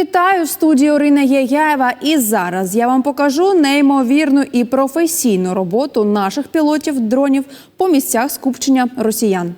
Вітаю в студії Орина Єяєва. І зараз я вам покажу неймовірну і професійну роботу наших пілотів дронів по місцях скупчення росіян.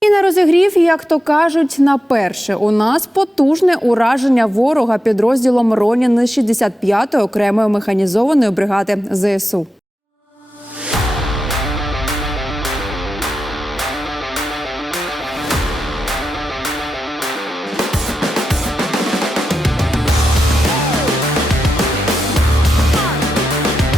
І на розігрів, як то кажуть, на перше у нас потужне ураження ворога підрозділом Ронін 65-ї окремої механізованої бригади ЗСУ.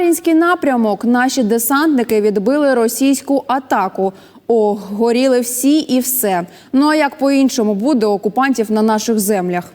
Мар'їнський напрямок. Наші десантники відбили російську атаку. О, горіли всі і все. Ну а як по-іншому буде окупантів на наших землях?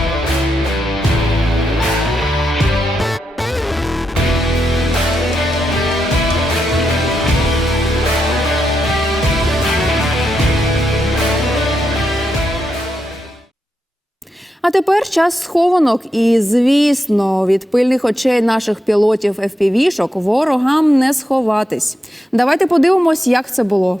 Тепер час схованок. І звісно, від пильних очей наших пілотів FPV-шок ворогам не сховатись. Давайте подивимось, як це було.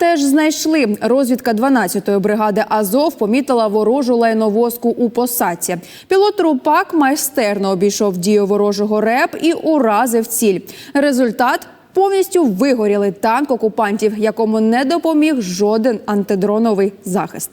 Теж знайшли. Розвідка 12-ї бригади Азов помітила ворожу лайновозку у посадці. Пілот Рупак майстерно обійшов дію ворожого РЕП і уразив ціль. Результат повністю вигоріли танк окупантів, якому не допоміг жоден антидроновий захист.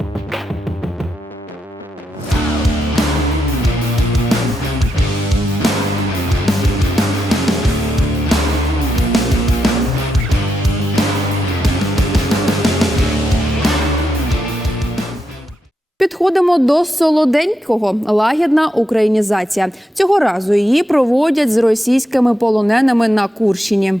Підходимо до солоденького лагідна українізація. Цього разу її проводять з російськими полоненими на Курщині.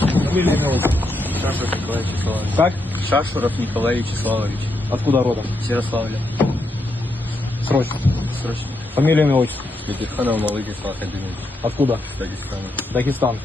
Фамилия, имя, отчество. Шашуров Николай Вячеславович. Как? Шашуров Николай Вячеславович. Откуда родом? С Ярославля. Срочно. Срочно. Фамилия, имя, отчество. Бекирханов Малыгислав Хабибович. Откуда? С Дагестана. Дагестан.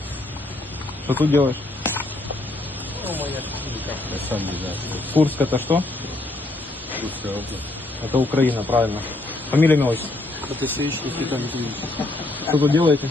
Что тут делаешь? Я сам не знаю, что это. Курск это что? Курская область. Это Украина, правильно. Фамилия, имя, отчество. Протасевич Никита Андреевич. Что тут делаете?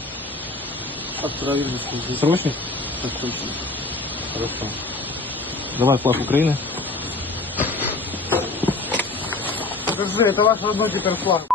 Отправили здесь. Срочник? Хорошо. Давай флаг Украины. Подожди, это ваш родной теперь флаг.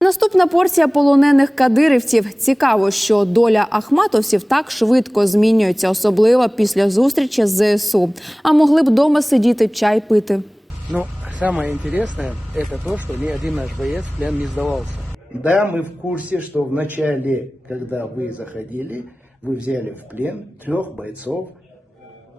Наступна порція полонених кадирівців. Цікаво, що доля ахматовців так швидко змінюється, особливо після зустрічі з ЗСУ. А могли б дома сидіти чай пити. Ну, самое интересное, это то, что ни один наш боец в плен не сдавался. Да, мы в курсе, что в начале, когда вы заходили, вы взяли в плен трех бойцов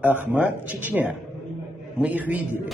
Ахмат Чечня. Мы их видели.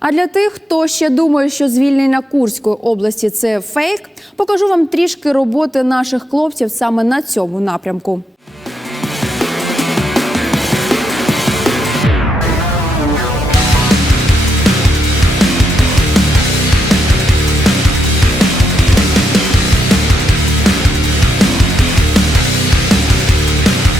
А для тих, хто ще думає, що звільнення Курської області це фейк, покажу вам трішки роботи наших хлопців саме на цьому напрямку.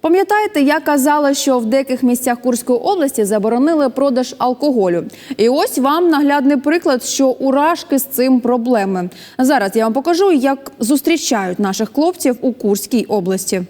Пам'ятаєте, я казала, що в деяких місцях Курської області заборонили продаж алкоголю. І ось вам наглядний приклад, що у Рашки з цим проблеми. Зараз я вам покажу, як зустрічають наших хлопців у Курській області.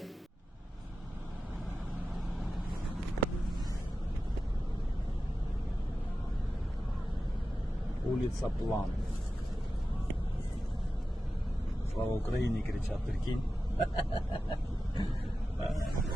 Улица План. Слава Украине кричат, прикинь.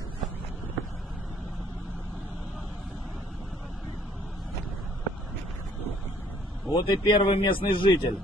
Вот и первый местный житель.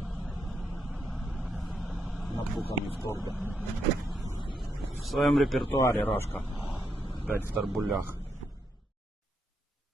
Напутанный в торбе. В своем репертуаре Рашка. Опять в тарбулях.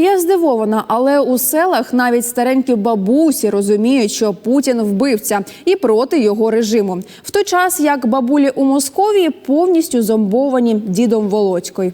Я здивована, але у селах навіть старенькі бабусі розуміють, що Путін вбивця і проти його режиму. В той час як бабулі у Московії повністю зомбовані дідом Володькою.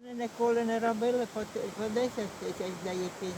Ми ніколи не робили по, т- по 10 тисяч дає пенсії.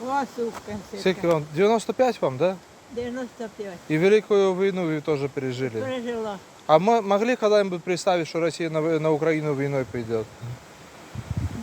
Ласувка Скільки вам? 95 вам, да? 95. И Великую войну вы тоже пережили. Пережила. А мы могли когда-нибудь представить, что Россия на, на Украину войной пойдет?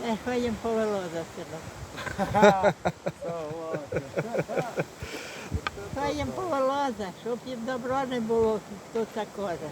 Не хай їм повело за село. Хай їм повело за, щоб їм добра не було, хто це каже.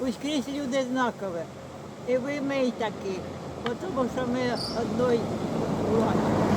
Ускрізь люди знакові. І ви ми й такі. Бо Тому що ми одної влади.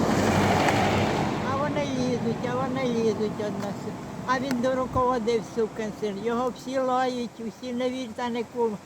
А вони лізуть, а вони лізуть од нас. А він до руководив сукин син. Його всі лають, всі не вірте нікому.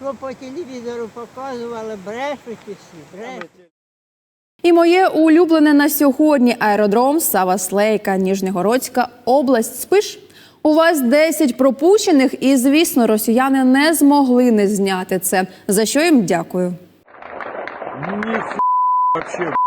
Що по телевізору показували, брешуть усі, брешуть. І моє улюблене на сьогодні аеродром Саваслейка, Ніжнегородська область. Спиш? У вас 10 пропущених, і звісно, росіяни не змогли не зняти це. За що їм дякую. Нихуя вообще.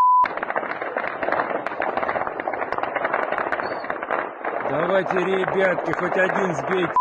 Давайте, ребятки, хоть один сбейте.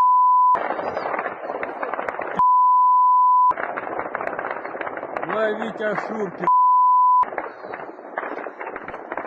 Ловить ошурки.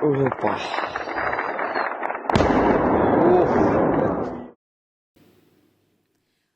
Опа.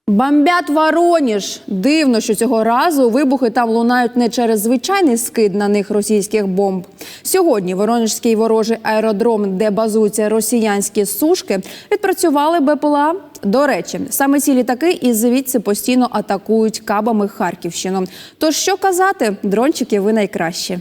Бомбят Вороніж. Дивно, що цього разу вибухи там лунають не через звичайний скид на них російських бомб. Сьогодні Воронежський ворожий аеродром, де базуються росіянські сушки, відпрацювали БПЛА. До речі, саме ці літаки і звідси постійно атакують кабами Харківщину. Тож що казати, дрончики, ви найкращі.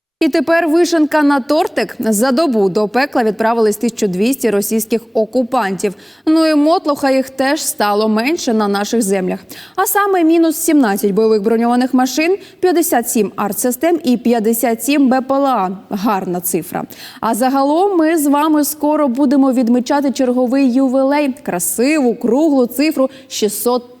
І тепер вишенка на тортик за добу до пекла відправились 1200 російських окупантів. Ну і мотлоха їх теж стало менше на наших землях. А саме мінус 17 бойових броньованих машин, 57 артсистем і 57 БПЛА. Гарна цифра. А загалом ми з вами скоро будемо відмічати черговий ювілей. Красиву круглу цифру 600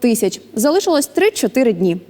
тисяч. Залишилось 3-4 дні.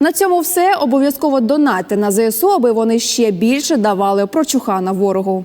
На цьому все обов'язково донайте на ЗСУ, аби вони ще більше давали прочухана ворогу.